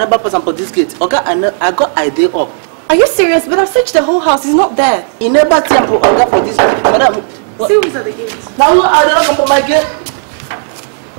Oga, I never pass am for this gate. Oga, I, I got idea up. Are you serious? But I've searched the whole house. He's not there. He never for Oga for this gate. Madam, what? See who's at the gate. Now you I don't come for my gate.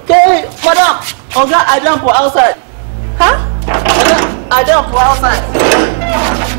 Okay, madam. Oga, I don't for outside. Huh? Oga, I don't for outside.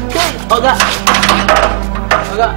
Okay, Oga. Oga.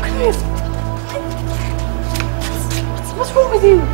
Chris. What's wrong with you?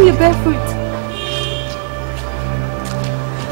You're barefoot?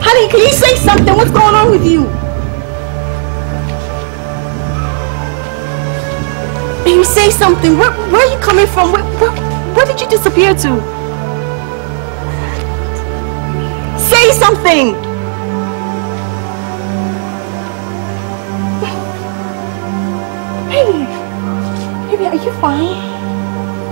Honey, can you say something? What's going on with you? Can you say something. Where, where are you coming from? Where, where, where did you disappear to? Say something! Baby! Baby, are you fine?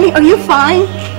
Honey, are you fine?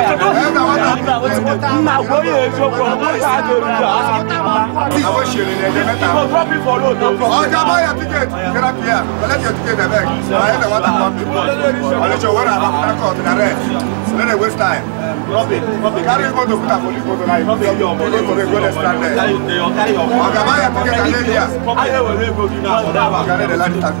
Carry go to put am police motor now. You go to the go dey stand there. Carry your carry your phone. Ọjà buy your ticket and dey here. I will leave you now for that one. Carry the light taxi.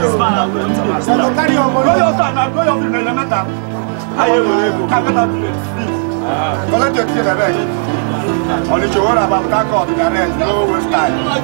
This man, I will carry your money. Go your time. Go your elemental. I will leave you. Calcutta place. Please. Collect your ticket abeg. On the show, what about that call to the rest? No waste time. Let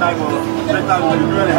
time go. Let time go. You do any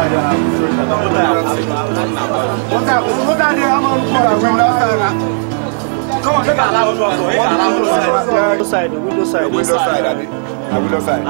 I'm on the window side. Come on, take a Window side, window side. Window side, Abi. Na window side.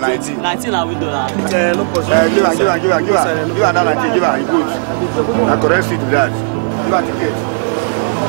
19. 19 na window na. Eh, no possible. Uh, give her, give her, give her, give her. Give her that 19, give her. Good. Na correct seat with that. Give her ticket.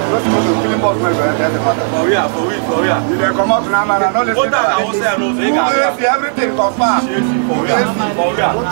Not supposed to killing boss well, but that's the matter. For real, for real, for real. You dey come out now, now. No listen so you Who AC everything confirm? For real, for real. Who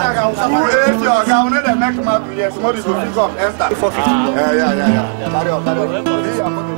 AC oga? We no dey make mouth here. Somebody go pick up, enter. Yeah, yeah, yeah, yeah. Carry on, carry on.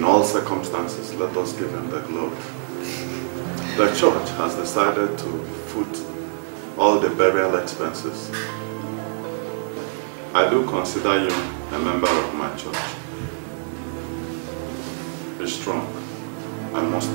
In all circumstances, let us give him the glory. The church has decided to foot all the burial expenses. I do consider you a member of my church. Be strong. I must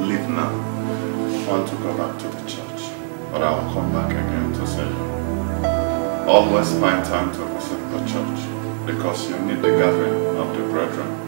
leave now. I want to go back to the church, but I will come back again to see you. Always find time to visit the church because you need the gathering of the brethren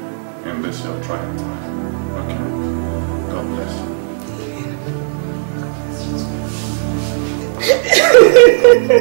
in this your time. Okay? God bless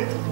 you.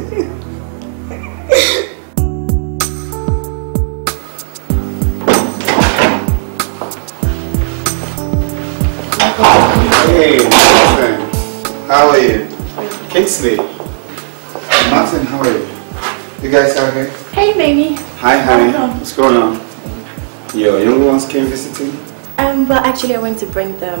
bring them.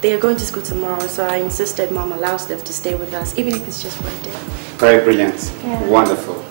They are going to school tomorrow, so I insisted mom allows them to stay with us, even if it's just one day. Very brilliant. Yeah. Wonderful.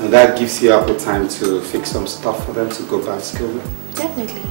And that gives you ample time to fix some stuff for them to go back to school. Definitely.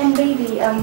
And baby, um,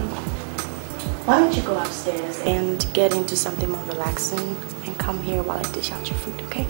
why don't you go upstairs and get into something more relaxing and come here while I dish out your food, okay?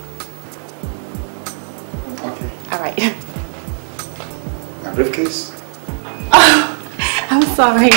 Okay. All right. My briefcase? Oh, I'm sorry.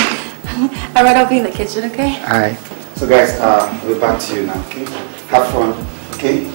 I'd rather be in the kitchen, okay? Alright. So guys, uh, we're back to you now, okay? Have fun, okay?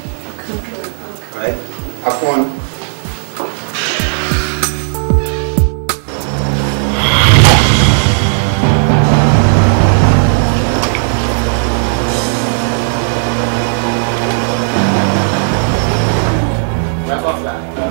Alright? Have fun.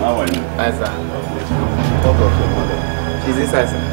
How are you? Hi, sir. Talk of your mother. She's inside, sir.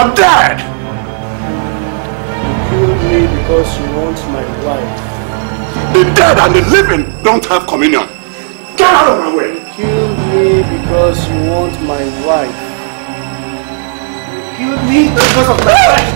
Are dead! You killed me because you want my wife. The dead and the living don't have communion. Get out of my way! You killed me because you want my wife. You killed me because of my wife.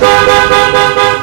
Hey,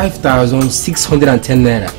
5,610 naira.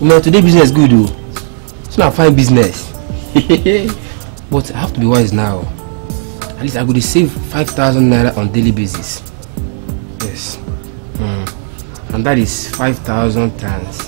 Man, today business good though. It's not fine business. but I have to be wise now. At least I to save 5,000 naira on daily basis. Yes. Mm. And that is 5,000 times.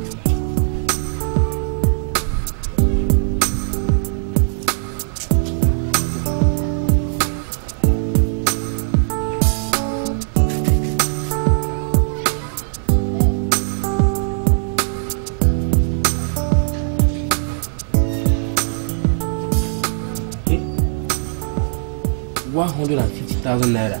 Hundred and fifty thousand naira.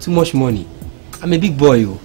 Too much money. I'm a big boy o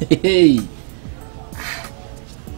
hey.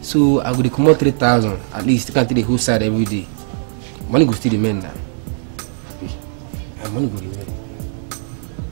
So i go dey comot three thousand. At least take am take the whole side every day. Money go still remain na my money go remain.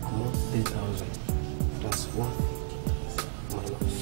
Comot three thousand. Plus one minus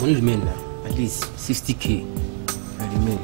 money remain na at least sixty k. I remain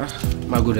ah ma go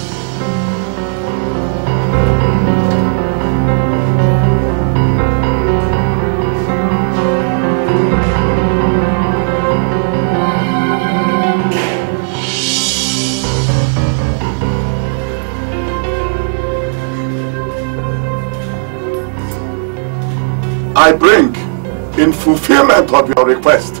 in fulfillment of your request,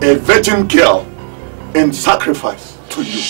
a virgin girl in sacrifice to you.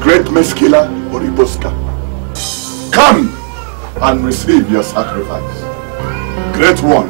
Great Meskila Oriboska, come and receive your sacrifice. Great one,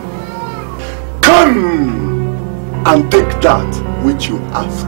come and take that which you ask.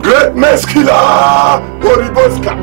Great Meskila Oriboska,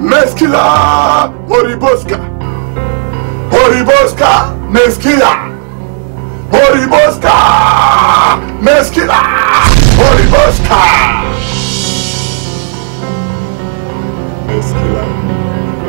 Meskila Oriboska, Oriboska Meskila, Oriboska Meskila, Oriboska. Meskila,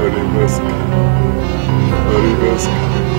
Oriboska, Oriboska,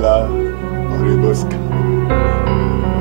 Meskila, Oriboska,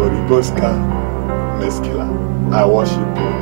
Oriboska. I worship you.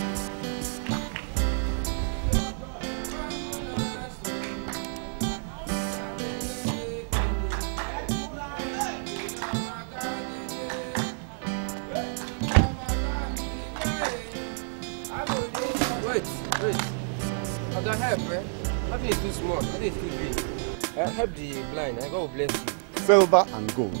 Help the blind. I God will bless you. Silver and gold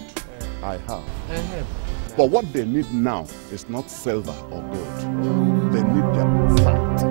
I have. Uh, help. But what they need now is not silver or gold. They need their sight.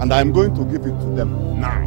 And I'm going to give it to them now.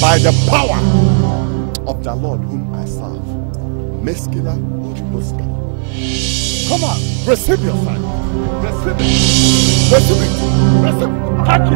By the power of the Lord whom I serve. Meskila Oriboska. Come on, receive your sight. Receive it. Receive it. Receive it. Catch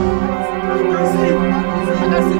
it.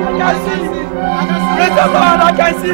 Praise the Lord, I can see.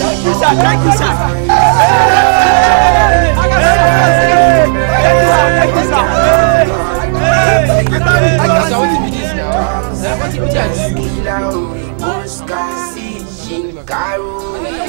Thank you, sir. Thank you, sir. Hey! Thank you, sir. Thank you, sir. Because I want to be this now. Uh, what what you is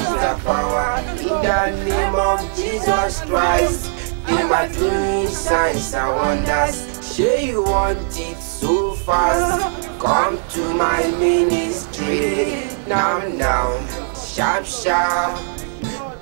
the power in the name of Jesus Christ. In my doing signs and wonders. Say you want it so fast. Come to my ministry. Now, now, sharp, sharp.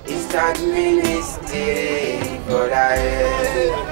It's that ministry. But I am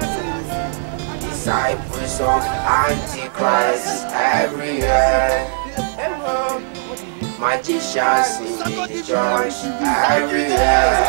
disciples of Antichrist everywhere. magicians in the church everywhere.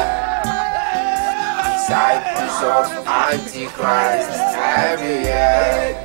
Disciples of Antichrist everywhere.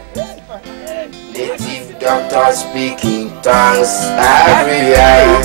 Native doctors speaking tongues everywhere.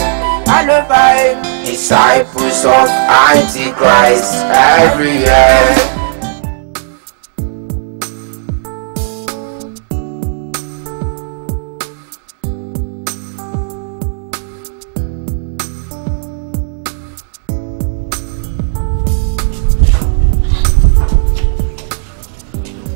Disciples of Antichrist everywhere.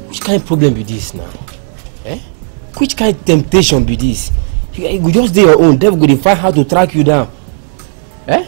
Which kind of problem be this now? Which kind of temptation be this? You, you go just do your own. Devil go dey find how to track you down. Eh?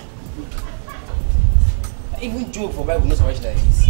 Even Job for Bible no survive like this.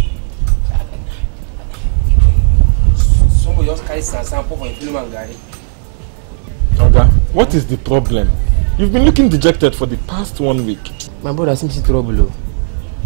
Somebody just carry sand pour for him fellow man garri. Oga, what is the problem? You've been looking dejected for the past one week. My brother see me see trouble o.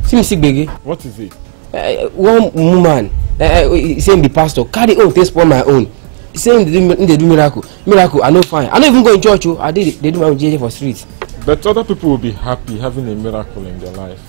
See me see gbege. What is it? Uh, one woman uh, say him be pastor carry own take spoil my own say him dey do miracle miracle i no fine i no even go in church o i dey dey do my own jeje for street. But other people will be happy having a miracle in their life.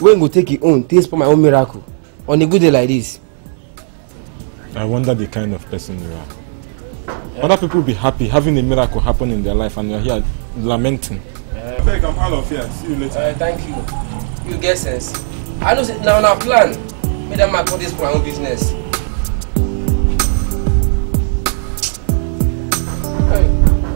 wey go take him own take spoil my own miracle on a good day like this. I wonder the kind of person you are. Other people will be happy having a miracle happen in their life and you're here lamenting. Uh, Beg, I'm out of here. See you later. Uh, thank you you get sense i know say na una plan make that man come dey spoil my own business.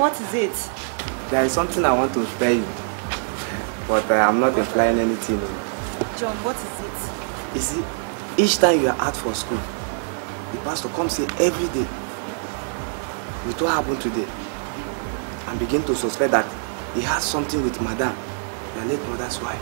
What is it? There is something I want to tell you, but uh, I'm not implying anything. John, what is it? You see, each time you are out for school, the pastor comes here every day with what happened today and begin to suspect that he has something with Madame, your late mother's wife.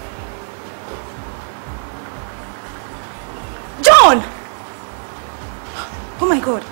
John! Oh my god.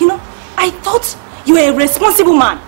You know, I thought you were a responsible man.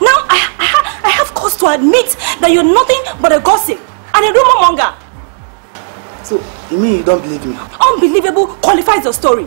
Now I, I, ha- I have cause to admit that you're nothing but a gossip and a rumor monger. So, you mean you don't believe me? Unbelievable qualifies your story.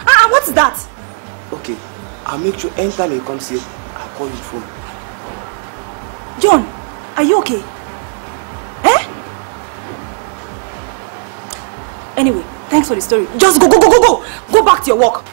Ah, ah, what's that? Okay, I'll make sure anytime you come here, I'll call you phone. John, are you okay? Eh? Anyway, thanks for the story. Just go, go, go, go, go! Go back to your work.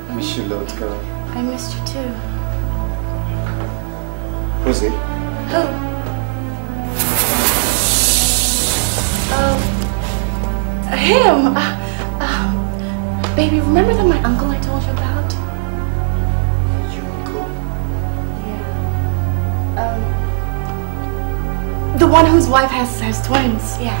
Wife has has twins. Yeah.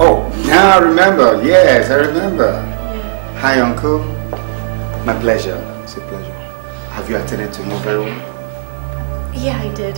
Oh, now I remember. Yes, I remember. Hi, Uncle. My pleasure. It's a pleasure. Have you attended to him very well? Yeah, I did.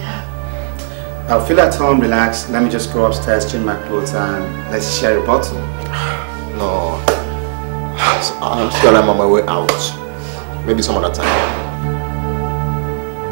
I'll feel at home, relax. Let me just go upstairs, change my clothes, and let's share a bottle. No. I'm still I'm on my way out. Maybe some other time.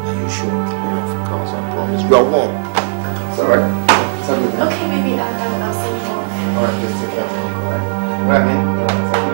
Are you sure? Yeah, of course, I promise. You are warm. It's all good. Okay, baby, I'll, I'll, I'll send you off. Alright, let's take care of Uncle, alright? Man? Yeah, take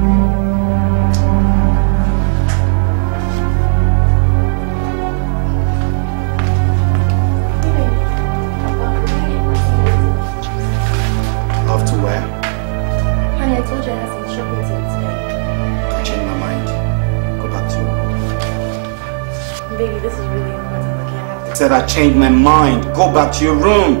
said, I changed my mind. Go back to your room.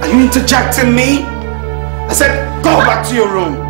Are you interjecting me? I said, go back to your room.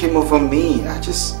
came over me. I just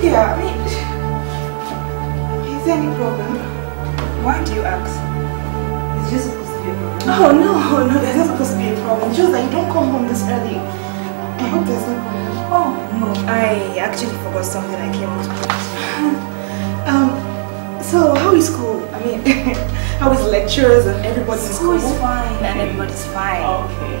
how is lectures and everybody in School school? is fine and everybody's fine. Okay.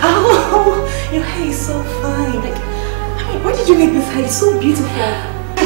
Oh, your hair is so fine. Like, I mean, where did you make this hair? It's so beautiful.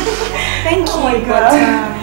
Thank you. Oh my but, God. um,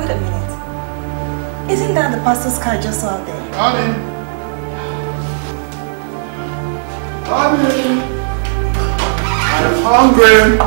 wait a minute. Isn't that the pastor's car just out there? Honey. Honey. I'm hungry.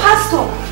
Pastor! Pastor!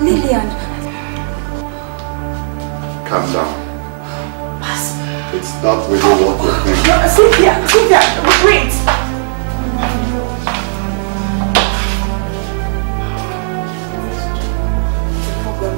Lillian, Calm down. Pastor! It's not really what you think. No, Cynthia! Cynthia! Wait!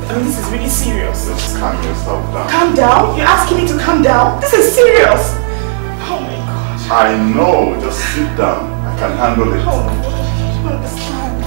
I mean, this is really serious. Just calm yourself down. Calm down? You're asking me to calm down? This is serious! Oh my god. I know. Just sit down. I can handle it. Oh my god. I don't understand.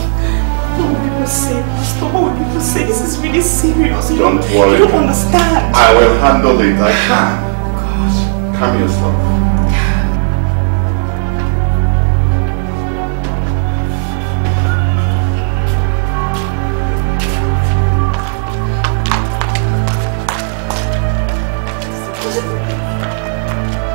Would people say, Pastor? What people say? This is really serious. You Don't worry. You don't understand. I will handle it. I can. Calm yourself. Leave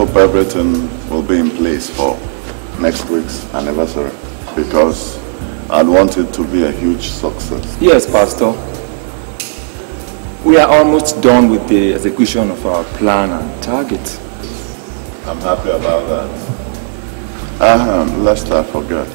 hope everything will be in place for next week's anniversary because I'd want it to be a huge success. Yes, Pastor. We are almost done with the execution of our plan and target. I'm happy about that. Um, lest I forget,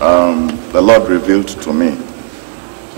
um, the Lord revealed to me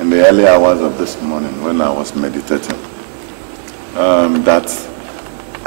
in the early hours of this morning when I was meditating um, that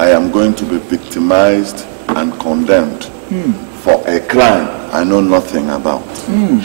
I am going to be victimized and condemned Hmm. for a crime I know nothing about, Hmm.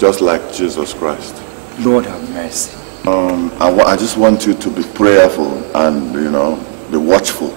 just like Jesus Christ. Lord have mercy. Um, I, I just want you to be prayerful and, you know, be watchful,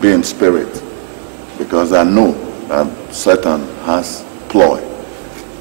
be in spirit, because I know that Satan has ploy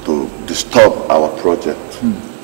to disturb our project,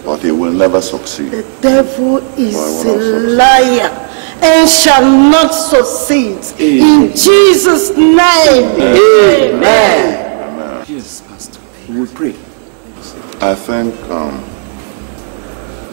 but he will never succeed. The devil is a liar and shall not succeed. In Jesus' name. Amen. Yes, Pastor. We will pray. I think um,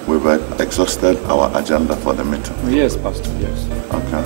we've exhausted our agenda for the meeting. Yes, Pastor, yes. Okay.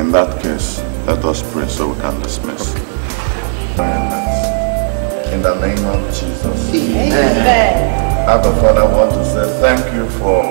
In that case, let us pray so we can dismiss. In the name of Jesus. Amen. Abba Father, I want to say thank you for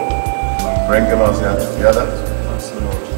bringing us here together.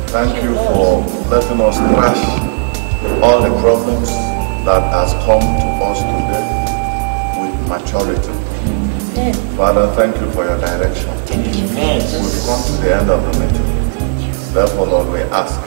Thank you for letting us trash all the problems that has come to us today with maturity. Father, thank you for your direction. We've come to the end of the meeting. Therefore, Lord, we ask.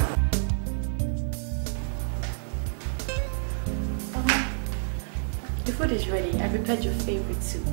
The food is ready. I prepared your favorite soup.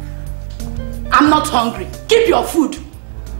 I'm not hungry. Keep your food.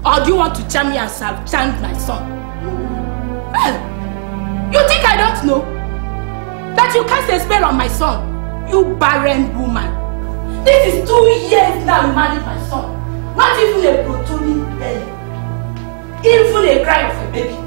Or do you want to jam me and shang my son? You think I don't know? That you cast a spell on my son? You barren woman. This is two years now you married my son. Not even a protruding belly. Even a cry of a baby.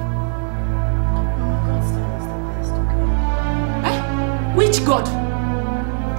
Eh? Which God?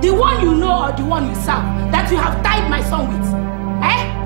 The one you know or the one you serve that you have tied my son with? Eh?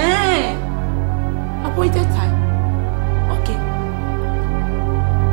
Time. Eh? Appointed time. Okay.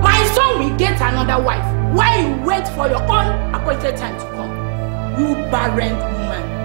My son will get another wife while you wait for your own appointed time to come. You barren woman.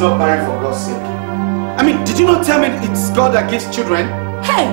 Is not barren for God's sake. I mean, did you not tell me it's God that gives children? Hey,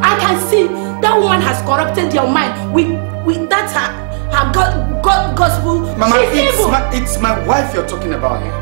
I can see that woman has corrupted your mind with with that her, her God, God gospel. Mama, She's it's evil. my, it's my wife you're talking about here.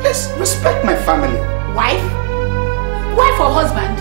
Please respect my family. Wife? Wife or husband?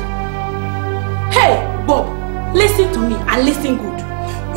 Hey, Bob, listen to me and listen good.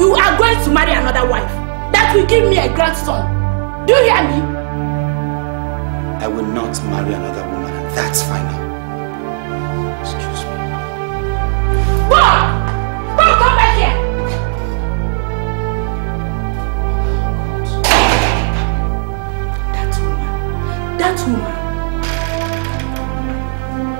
You are going to marry another wife. That will give me a grandson. Do you hear me? I will not marry another woman, that's final.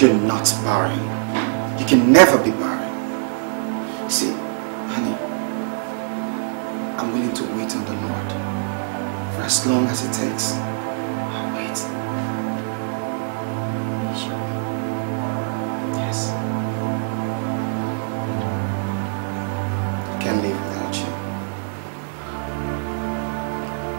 You're not barren. You can never be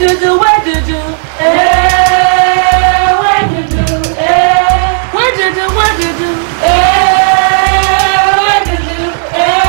do do, where do do, eh? Where do do, eh? Where do do, where do do, eh? Eh? Eh?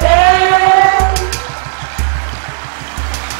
Eh?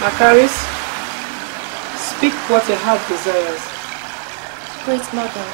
Macaris, speak what your heart desires. Great mother,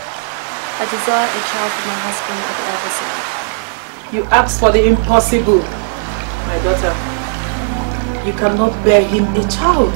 I desire a child for my husband at the other side. You ask for the impossible, my daughter. You cannot bear him a child.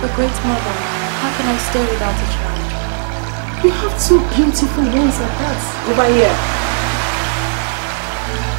But great mother, how can I stay without a child? You have two beautiful ones at that. Over here.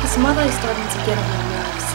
His mother is starting to get on my nerves.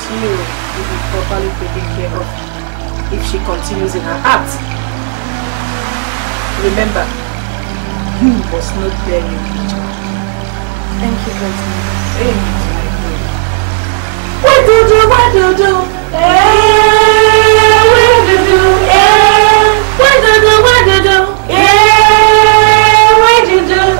She will be properly taken care of if she continues in her act. Remember, you must not bear your picture. Thank you, Great Thank you,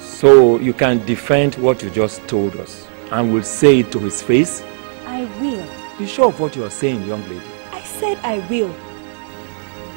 So you can defend what you just told us and will say it to his face? I will. You sure of what you are saying, young lady? I said I will.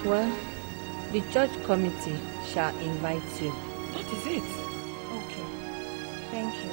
Well, the church committee shall invite you. That is it. Okay. Thank you.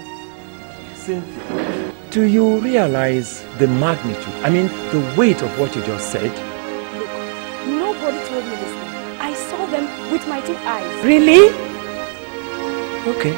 Cynthia, do you realize the magnitude, I mean the weight of what you just said? Look, nobody told me this thing. I saw them with my two eyes. Really? Okay.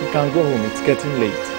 You can go home, it's getting late.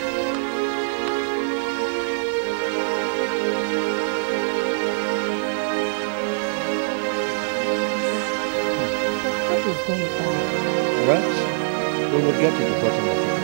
Get to the bottom of it.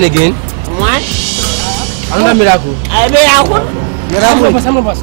Liar. This man again? What? Another miracle. I be a good. Some of us, some of us.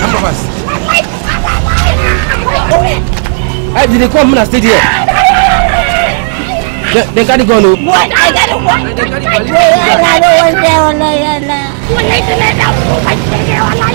Some of us. Hey, did they come and stay there? They, they carry gun. oh. What? I got it. What? I got it. I don't want that. Wallah, yalla. Wallah, it's not that. I said it. Wallah.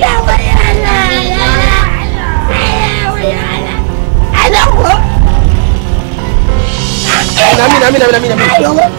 Ya, wallah, yalla, yalla. I don't want. Nami, nami, nami, nami, nami.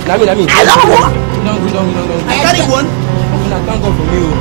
Nami, nami. I don't want. Don't go, don't go, don't go. I carry one. Una thank God for me. oh.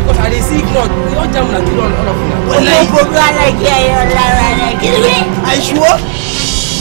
Because I dey see blood. We don jam una kill all all of una. Wallah, problem like ya, yalla, yalla. Kill me. I sure.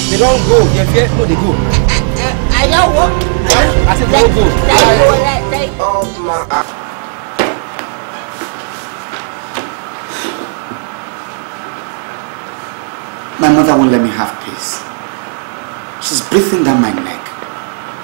They don go. They fear. No, they go. I don't want. I said they go. You, wallah. Thank you. Oh my. My mother won't let me have peace. Breathing down my neck.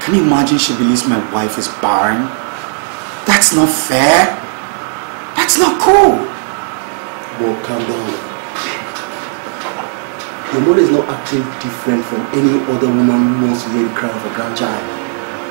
Can you imagine she believes my wife is barren? That's not fair. That's not cool. Well, calm down. Your mother is not acting different from any other woman who wants to really cry for a grandchild.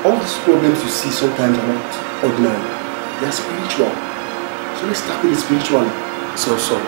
All these problems you see sometimes are not ordinary. They are spiritual. So let's tackle it spiritually. So, so,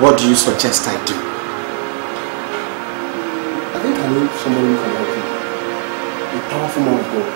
what do you suggest I do? I think I know somebody who can help you. A powerful man of God.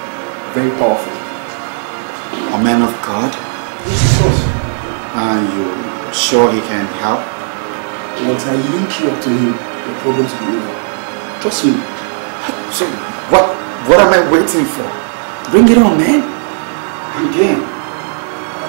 Very powerful. A man of God? This is us. Are you sure he can help? Once I link you up to him, the problems will be over. Trust me. So, what, what am I waiting for? Bring it on, man. I'm game.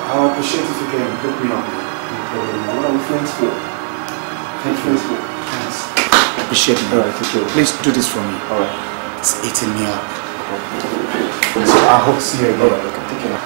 I'll appreciate if you can hook me up. No problem. What are we friends for? Thanks, friends for. Thanks. Appreciate it. All right, take care. Please do this for me. All right. It's eating me up. So I hope to see you again. All right, okay. Take care.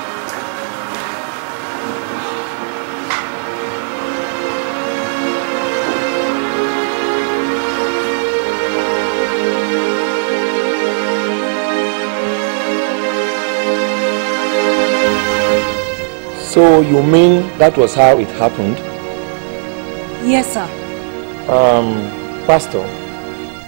So you mean that was how it happened? Yes, sir. Um, Pastor,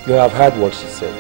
you have heard what she said.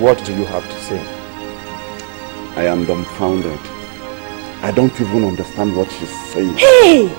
What do you have to say? I am dumbfounded. I don't even understand what she's saying. Hey,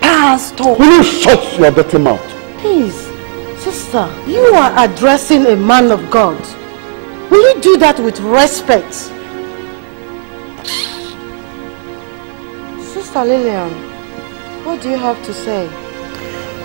Pastor. Will you shut your dirty mouth? Please, sister, you are addressing a man of God. Will you do that with respect? Sister Lillian, what do you have to say?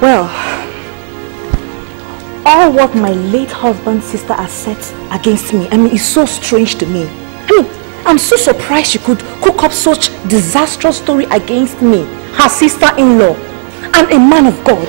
Well, all what my late husband's sister has said against me, I mean, it's so strange to me. I mean, I'm so surprised she could cook up such disastrous story against me, her sister-in-law, and a man of God.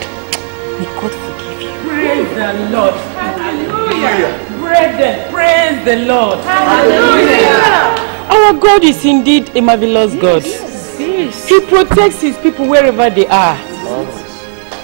May God forgive you. Praise the Lord. Hallelujah. Brethren, praise the Lord. Hallelujah. Our God is indeed a marvelous God. He protects his people wherever they are.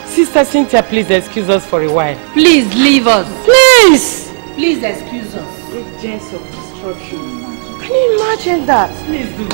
Sister Cynthia, please excuse us for a while. Please leave us. Please! Please excuse us. Agents of destruction. Can you imagine that? Please do.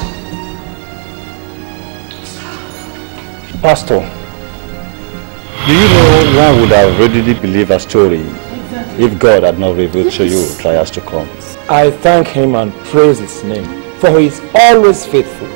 Pastor, do you know one would have readily believed a story if God had not revealed to you trials to come? I thank him and praise his name, for he is always faithful.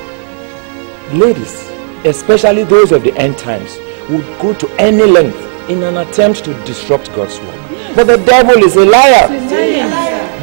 Ladies, especially those of the end times, would go to any length in an attempt to disrupt God's work. But the devil is a liar.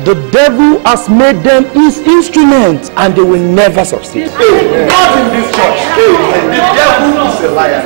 The devil has made them his instruments and they will never succeed. Not in this church. The devil is a liar.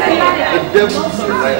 The devil is a liar.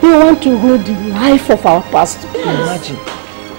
They want to ruin the life of our pastor. Imagine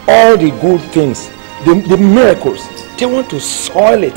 all the good things, the, the miracles, they want to soil it.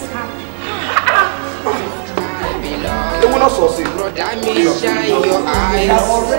They will not succeed. Brother, me shine your eyes,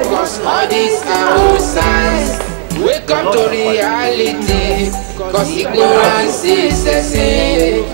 cause all these are old signs. Wake up to reality, cause ignorance is a sin.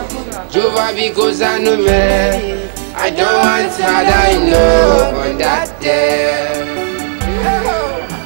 Jehovah, because I know me, I don't want had I know on that day.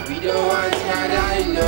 We don't want had I know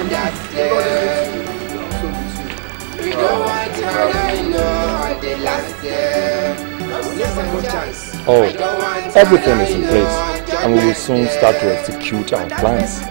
on that day. We don't want had I know on the last day. Oh, everything is in place and we will soon start to execute our plans.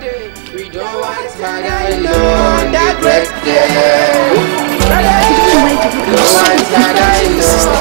We don't I know on that.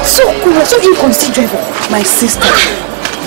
So cool, so inconsiderate. My sister.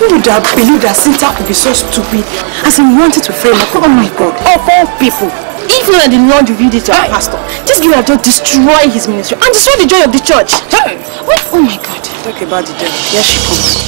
Who would have believed that Cynthia could be so stupid as in wanted to frame up? Oh my God, of all people. If not the Lord revealed it to our pastor, this girl have just destroy his ministry and destroy the joy of the church. What? Oh my God. Talk about the devil. Here she comes.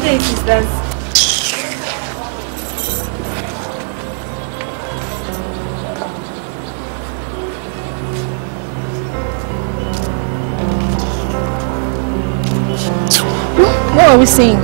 Hey, sisters. What are we saying?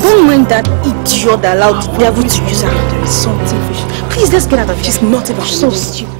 Don't mind that idiot that allowed the devil to use her. There is something fishy. Please, let's get out of here. She's not even so stupid.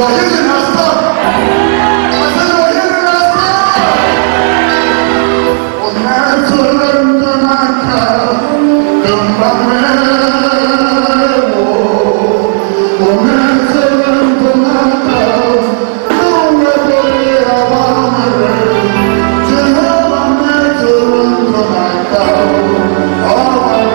Your reason has power.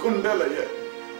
Kundele,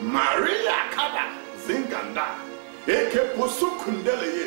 Maria Kada Zinganda, Eke Pusu Kundele.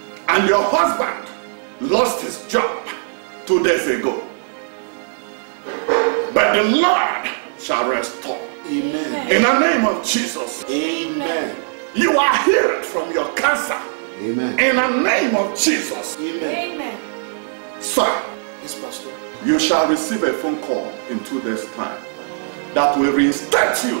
will reinstate you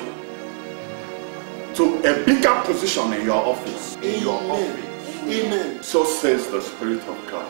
to a bigger position in your office. In Amen. your office. Amen. So says the Spirit of God.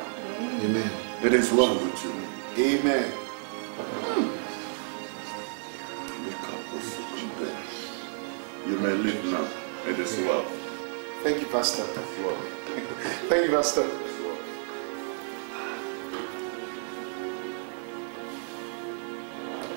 Amen. It is well with you. Amen. You may leave now. It is well. Thank you, Pastor. Thank you, Pastor.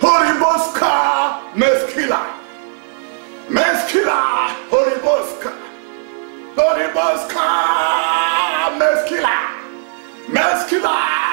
Horiboska Meskila. Meskila Horiboska. Horiboska Meskila. Meskila.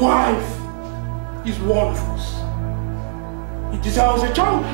wife is one of us. He desires a child.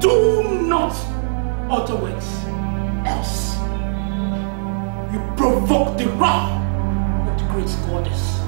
Do not utter words, else you provoke the wrath of the great goddess.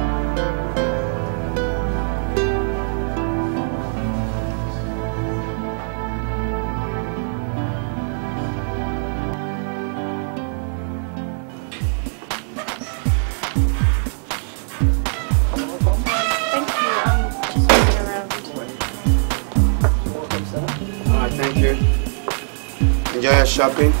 shopping.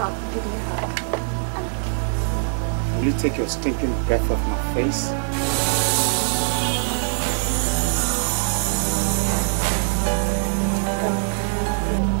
Will you take your stinking breath off my face?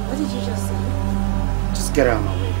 What did you just say? Just get out of my way.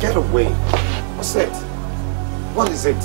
Get away. What's it? What is it?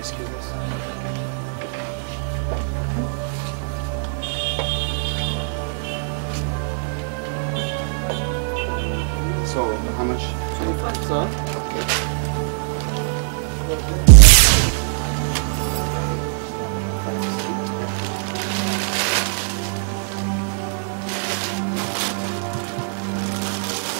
Excuse us.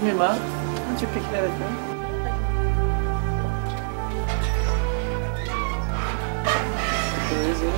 Excuse me, ma. Can't you pick that up? Where is it?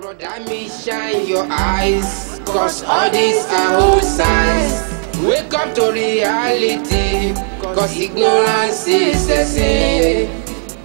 Brother, me shine your eyes, cause all these are whole signs. Wake up to reality, cause ignorance is a sin.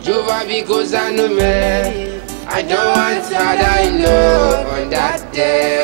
Jehovah, because I know me, I don't want had I know on that day.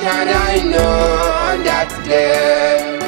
We don't want had I know on that day.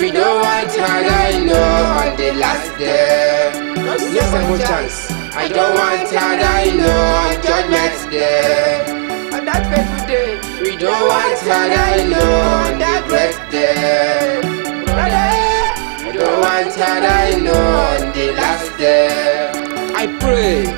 We don't want had I know on the last day. No second chance. I don't want had I know on judgment day. On that fateful day. We don't want had I know on that great day. Brother, we don't want had I know on the last day. I pray.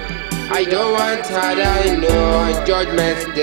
I don't want had I know on judgment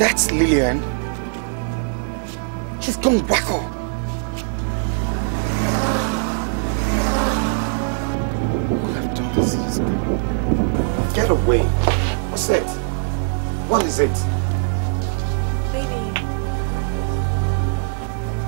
that's Lillian. She's gone wacko. What have done this is Get away. What's that? What is it? Baby.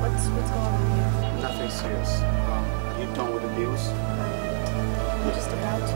What's what's going on here? Nothing serious. Um, are you done with the bills? I'm just about to.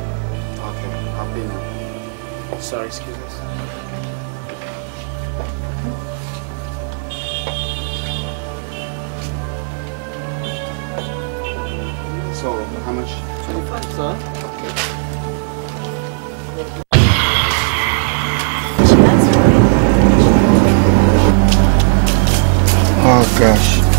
Okay, I'll be now. Sorry, excuse us.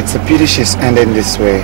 It's a pity she's ending this way.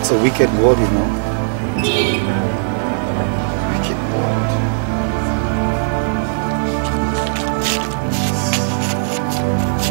It's a wicked world, you know. Wicked world.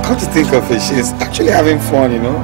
Come to think of it, she's actually having fun, you know.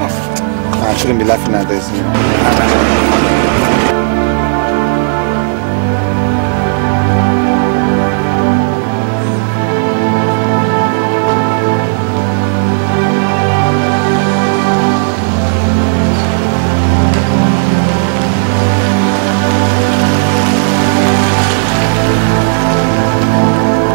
Oh, I shouldn't be laughing at this, you know.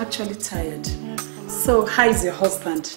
Actually tired. So, how is your husband?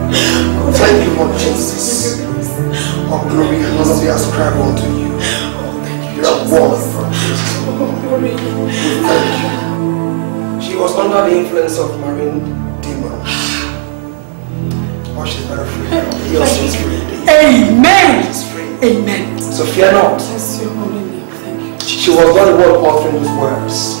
She was not the one uttering those words.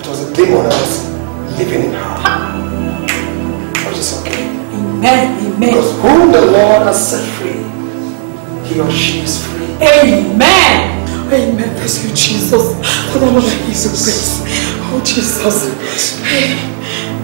It was a demon that was living in her. But it's okay. Amen. Amen. Because whom the Lord has set free, he or she is free. Amen. Amen. Bless you, Jesus. For the Lord Jesus. your. Oh, Jesus. Hey.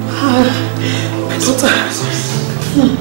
Ah, my daughter. Hmm.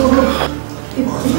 Oh.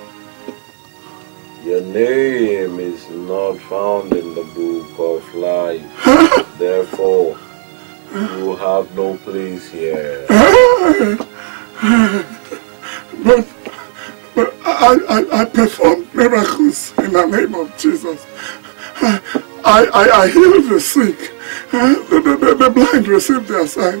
I, I healed the sick. The, the, the, the blind received their sight.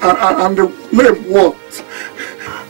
And, and the lame walked.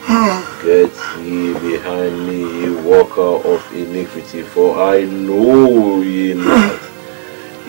Get ye behind me, ye worker of iniquity, for I know ye not.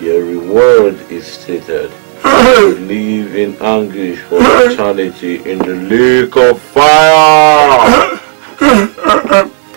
Your reward is stated. You live in anguish for eternity in the lake of fire.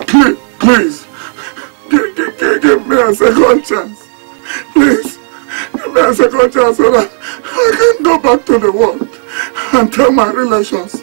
Please, please, give, give, give, give me a second chance. Please, give me a second chance so that I can go back to the world and tell my relations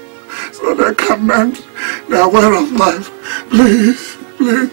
so they can mend their way of life. Please, please.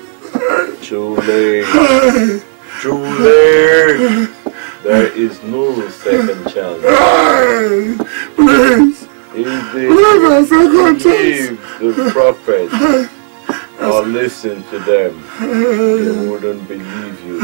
Late. Too late. There is no second chance. Hey, please. If they Please, a second believe the prophet or listen to them, they wouldn't believe you.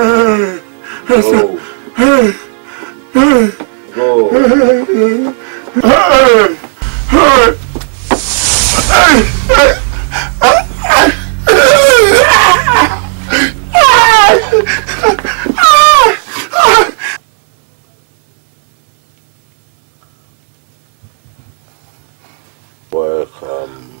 Welcome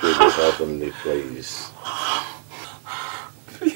to the heavenly place.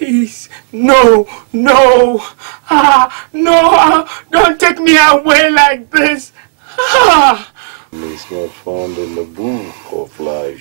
Please, no, no, ah, no, ah, don't take me away like this. Ah, It's not found in the book of life.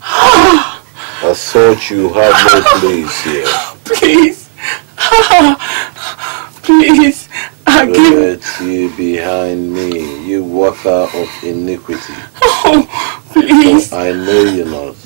I thought you have no place here. please, ah, please, ah, give, Get ye behind me, you worker of iniquity. oh, please, I know you're not.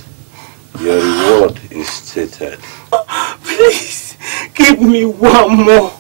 Your reward is stated. please, give me one more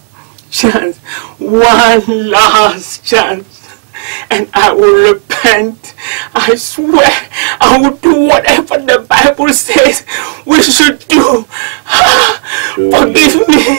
chance, one last chance, and I will repent. I swear I will do whatever the Bible says we should do. Ah, Forgive me.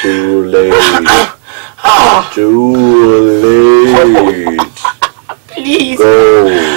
Too late. Too late. Please. Go.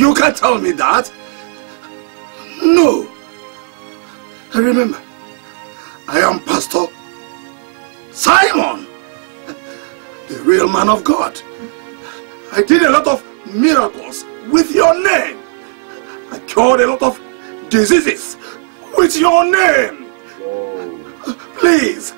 You can't tell me that. No. Remember, I am Pastor Simon, the real man of God. I did a lot of miracles with your name. I cured a lot of diseases with your name. Please,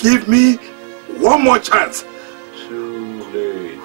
give me one more chance. Too late.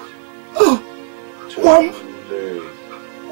Oh, one, Late.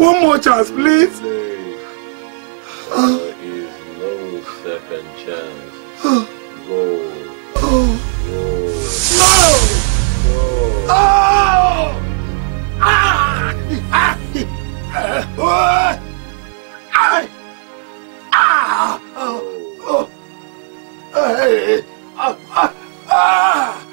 One more chance, please.